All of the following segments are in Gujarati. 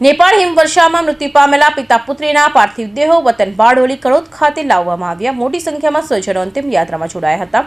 નેપાળ હિમવર્ષામાં મૃત્યુ પામેલા પિતા પુત્રીના પાર્થિવ દેહો વતન બારડોલી કડોદ ખાતે લાવવામાં આવ્યા. મોટી સંખ્યામાં સ્વજનો અંતિમ યાત્રામાં જોડાયા હતા.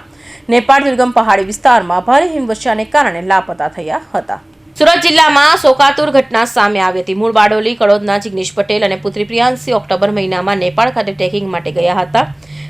નેપાળ દુર્ગમ પહાડી વિસ્તારમાં ભારે હિમવર્ષાને કારણે લાપતા થયા હતા. સુરત જિલ્લામાં શોકાતુર ઘટના સામે આવી હતી. મૂળ બારડોલી કડોદના જિગ્નેશ પટેલ અને પુત્રી પ્રિયાંશી ઓક્ટોબર મહિનામાં નેપાળ ખાતે ટ્રેકિંગ માટે ગયા હતા.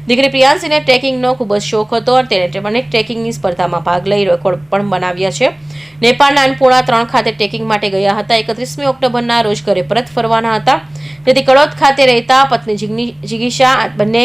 દીકરી પ્રિયાંશીને ટ્રેકિંગનો ખૂબ જ શોખ હતો અને તેણે અનેક ટ્રેકિંગની સ્પર્ધામાં ભાગ લઈ રેકોર્ડ પણ બનાવ્યા છે. નેપાળના અન્નપૂર્ણા ત્રણ ખાતે ટ્રેકિંગ માટે ગયા હતા. એકત્રીસમી ઓક્ટોબરના રોજ ઘરે પરત ફરવાના હતા. તેથી કડોદ ખાતે રહેતા પત્ની જિગીશા બંને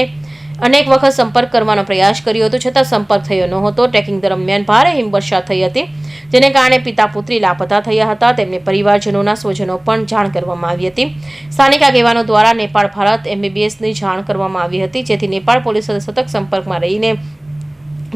અનેક વખત સંપર્ક કરવાનો પ્રયાસ કર્યો હતો, છતાં સંપર્ક થયો નહોતો. ટ્રેકિંગ દરમિયાન ભારે હિમવર્ષા થઈ હતી, જેને કારણે પિતા પુત્રી લાપતા થયા હતા. તેમને પરિવારજનોના સ્વજનો પણ જાણ કરવામાં આવી હતી. સ્થાનિક આગેવાનો દ્વારા નેપાળ ભારત એમબીબીએસની જાણ કરવામાં આવી હતી, જેથી નેપાળ પોલીસ સતત સંપર્કમાં રહીને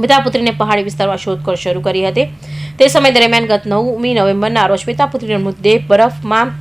પિતા પુત્રીને પહાડી વિસ્તારમાં શોધખોળ શરૂ કરી હતી. તે સમય દરમિયાન ગત નવમી નવેમ્બરના રોજ પિતા પુત્રીનો મૃતદેહ બરફમાં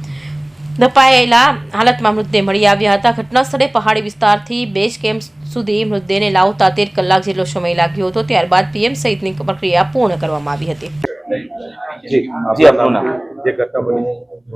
ધપાયેલા હાલતમાં મૃતદેહ મળી આવ્યા હતા. ઘટના સ્થળે પહાડી વિસ્તારથી બેઝ કેમ્પ સુધી મૃતદેહને લાવતા તેર કલાક જેટલો સમય લાગ્યો હતો. ત્યારબાદ પીએમ સહિતની પ્રક્રિયા પૂર્ણ કરવામાં આવી હતી.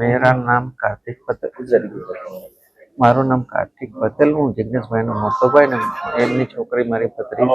મેરા નામ કાર્તિક પટેલ. મારું નામ કાર્તિક પટેલ. હું જિજ્ઞેશભાઈનો મોટોભાઈ ને એમની છોકરી મારી પત્રી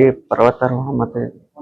એ પર્વતારોહણ માટે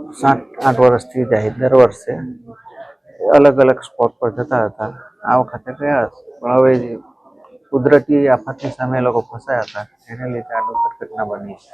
સાત આઠ વર્ષથી જાય દર વર્ષે અલગ અલગ સ્પોટ પર જતા હતા. આ વખતે ગયા પણ હવે કુદરતી આફતની સામે લોકો ફસાયા હતા એને લીધે આ દુઃખદ ઘટના બની છે.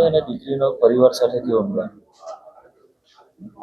અને દીકરીનો પરિવાર સાથે કેવો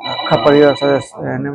આખા પરિવાર સાથે એને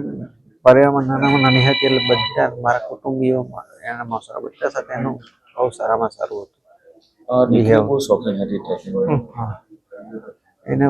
પરિવારમાં નાનામાં નાની હતી એટલે બધા મારા કુટુંબીઓમાં એના મોસરા બધા સાથે એનું બહુ સારામાં સારું હતું. બિહેવ. બહુ શોખીન હતી ટ્રેકિંગ એને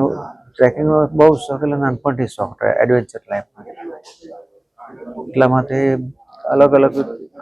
ટ્રેકિંગનો બહુ શોખ એટલે નાનપણથી શોખ એડવેન્ચર લાઈફમાં એટલા માટે અલગ અલગ,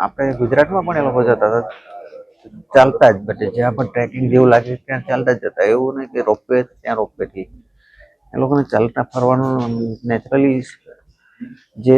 આપણે ગુજરાતમાં પણ એ લોકો જતા હતા. ચાલતા જ બધે, જ્યાં પણ ટ્રેકિંગ જેવું લાગે ત્યાં ચાલતા જ જતા. એવું નહીં કે રોપવે, ત્યાં રોપવેથી. એ લોકોને ચાલતા ફરવાનું નેચરલી જે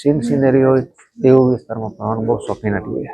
સીન સિનરી હોય, તેવું વિસ્તારમાં ફરવાનું બહુ શોખીન હતી.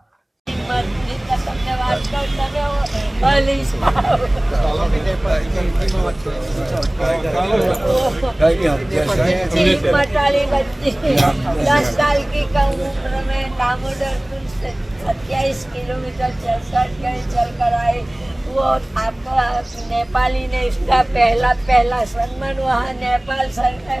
दस साल की उम्र में दामोदर पुल से सत्ताईस किलोमीटर चल कर गए चल कर आए वो आपका नेपाली ने इसका पहला पहला सम्मान वहाँ नेपाल सरकार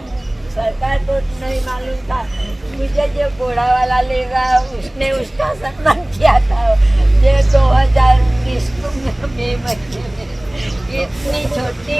सरकार को नहीं मालूम था मुझे जो घोड़ा वाला लेगा उसने उसका सम्मान किया था ये दो हजार उन्नीस में महीने में इतनी छोटी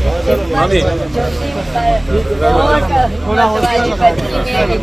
छोटी बहुत हिम्मत वाली बच्ची मेरी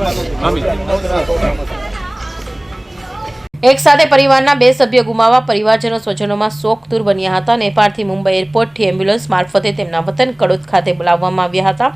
એક સાથે પરિવારના બે સભ્યો ગુમાવવા પરિવારજનો સ્વજનોમાં શોક દૂર બન્યા હતા. નેપાળથી મુંબઈ એરપોર્ટથી એમ્બ્યુલન્સ મારફતે તેમના વતન કડોદ ખાતે બોલાવવામાં આવ્યા હતા.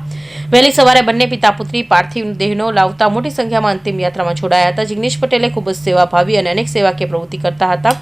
વહેલી સવારે બંને પિતા પુત્રી પાર્થિવ દેહનો લાવતા મોટી સંખ્યામાં અંતિમ યાત્રામાં જોડાયા હતા. જિગ્નેશ પટેલે ખૂબ જ સેવાભાવી અને અનેક સેવાકીય પ્રવૃત્તિ કરતા હતા.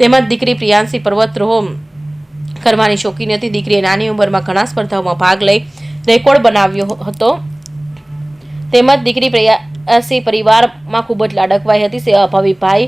તેમજ દીકરી પ્રિયાંશી પર્વતરોહ કરવાની શોખીન હતી. દીકરીએ નાની ઉંમરમાં ઘણા સ્પર્ધાઓમાં ભાગ લઈ રેકોર્ડ બનાવ્યો હતો. તેમજ દીકરી પ્રયાસી પરિવારમાં ખૂબ જ લાડકવાઈ હતી. સેવાભાવી ભાઈ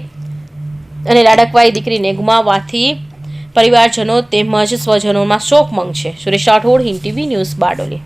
અને લાડકવાઈ દીકરીને ગુમાવવાથી પરિવારજનો તેમજ સ્વજનોમાં શોક મંગ છે. Suresh Rathod, Hind TV news Bardoli.